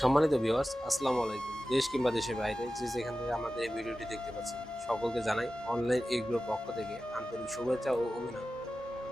সম্মানিত ভিউয়ার্স আসসালামু আলাইকুম। দেশ কিংবা দেশের বাইরে যে যেখান থেকে আমাদের এই ভিডিওটি দেখতে পাচ্ছেন সকলকে জানাই অনলাইন এগ্রোর পক্ষ থেকে আন্তরিক শুভেচ্ছা ও অভিনন্দন।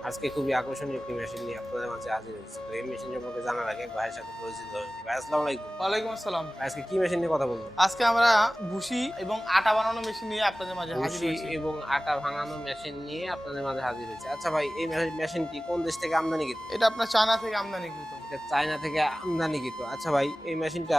আজকে খুবই আকর্ষণীয় একটি মেশিন নিয়ে আপনাদের মাঝে হাজির হয়েছে। তো এই মেশিন সম্পর্কে জানার আগে ভাইয়ের সাথে পরিচিত হয়েছি ভাই আসসালামু আলাইকুম। ওয়ালাইকুম আসসালাম। আজকে কি মেশিন নিয়ে কথা বলব? আজকে আমরা ভুসি এবং আটা বানানো মেশিন নিয়ে আপনাদের মাঝে হাজির হয়েছি। এবং আটা ভাঙানো মেশিন নিয়ে আপনাদের মাঝে হাজির হয়েছে। আচ্ছা ভাই এই মেশিনটি কোন দেশ থেকে আমদানি আমদানিকৃত এটা আপনার চায়না থেকে আমদানি আমদানিকৃত এটা চায়না থেকে আমদানিকৃত আচ্ছা ভাই এই মেশিনটা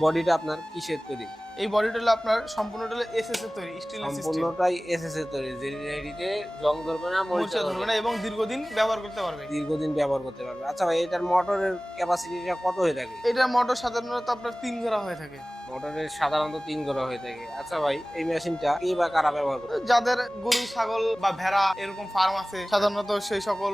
বডিটা আপনার কিসের তৈরি? এই বডিটা হলো আপনার সম্পূর্ণ হলো এসএস এর তৈরি স্টেনলেস স্টিল সম্পূর্ণটাই এসএস এর তৈরি যেটিতে জং ধরবে না মরিচা ধরবে না এবং দীর্ঘদিন ব্যবহার করতে পারবে। দীর্ঘদিন ব্যবহার করতে পারবে। আচ্ছা ভাই এটার মোটরের ক্যাপাসিটিটা কত হয়ে থাকে? এটা মোটর সাধারণত আপনার তিন ঘোরা হয়ে থাকে। মোটরের সাধারণত তিন ঘোড়া হয়ে থাকে। আচ্ছা ভাই এই মেশিনটা কি বা কারা ব্যবহার করে? যাদের গরু ছাগল বা ভেড়া এরকম ফার্ম আছে সাধারণত সেই সকল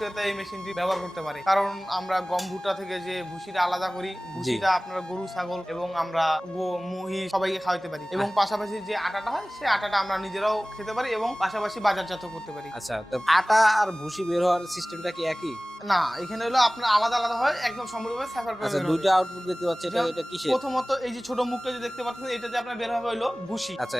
ক্রেতা এই মেশিনটি ব্যবহার করতে পারে। কারণ আমরা গম ভুট্টা থেকে যে ভুসিটা আলাদা করি ভুসিটা আপনার গরু ছাগল এবং আমরা গো মহিষ সবাইকে খাওয়াতে পারি। এবং পাশাপাশি যে আটাটা হয় সেই আটাটা আমরা নিজেরাও খেতে পারি এবং পাশাপাশি বাজারজাত করতে পারি। আচ্ছা তো আটা আর ভুসি বের হওয়ার সিস্টেমটা কি একই? না এখানে হলো আপনার আলাদা আলাদা হয় একদম সম্পূর্ণভাবে সেপারেট আচ্ছা। দুইটা আউটপুট দেখতে পাচ্ছি এটা এটা কিসের? প্রথমত এই যে ছোট মুখটা যে দেখতে পাচ্ছেন এটা যে আপনার বের হবে হলো ভুসি। আচ্ছা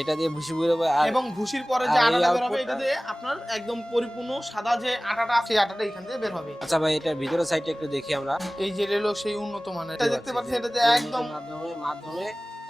এটা দিয়ে ভুসি বের হবে আর এবং ভুসির পরে যে আটাটা বের হবে এটা দিয়ে আপনার একদম পরিপূর্ণ সাদা যে আটাটা সেই আটাটা এখান থেকে বের হবে। আচ্ছা ভাই এটার ভিতরে সাইডটা একটু দেখি আমরা। এই যে রেলো সেই উন্নত মানের। এটা দেখতে পাচ্ছেন এটা যে একদম মাধ্যমে মাধ্যমে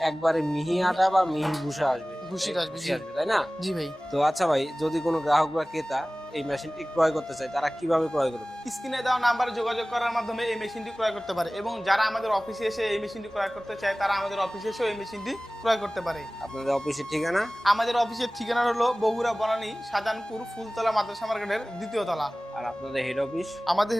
একবারে মিহি আটা বা মিহি ভুসা আসবে। ভুসিটা আসবে, জি। আসবে তাই না? জি ভাই। তো আচ্ছা ভাই যদি কোনো গ্রাহক বা ক্রেতা এই মেশিনটি ক্রয় করতে চায় তারা কীভাবে ক্রয় করবে? স্ক্রিনে দেওয়া নাম্বারে যোগাযোগ করার মাধ্যমে এই মেশিনটি ক্রয় করতে পারে এবং যারা আমাদের অফিসে এসে এই মেশিনটি ক্রয় করতে চায় তারা আমাদের অফিসে এসেও এই মেশিনটি ক্রয় করতে পারে। আপনাদের অফিসের ঠিকানা? আমাদের অফিসের ঠিকানা হলো বগুড়া বনানী শাহজাহানপুর ফুলতলা মাদ্রাসা মার্কেটের দ্বিতীয় তলা। আর আপনাদের হেড অফিস আমাদের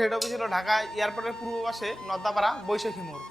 হেড অফিস হলো ঢাকা এয়ারপোর্টের পূর্ব পাশে নদ্দাপাড়া বৈশাখী মোড়।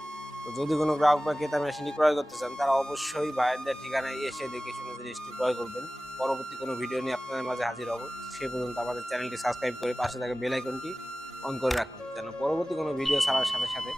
তো যদি কোনো গ্রাহক বা ক্রেতা মেশিনটি ক্রয় করতে চান, তারা অবশ্যই ভাইয়েরদের ঠিকানায় এসে দেখে শুনে জিনিসটি ক্রয় করবেন। পরবর্তী কোনো ভিডিও নিয়ে আপনাদের মাঝে হাজির হব। সে পর্যন্ত আমাদের চ্যানেলটি সাবস্ক্রাইব করে পাশে থাকা বেল আইকনটি অন করে রাখুন, যেন পরবর্তী কোনো ভিডিও ছাড়ার সাথে সাথে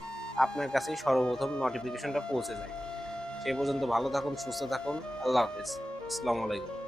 আপনার কাছেই সর্বপ্রথম নোটিফিকেশনটা পৌঁছে যায়। সে পর্যন্ত ভালো থাকুন, সুস্থ থাকুন। আল্লাহ হাফেজ। আসসালামু আলাইকুম।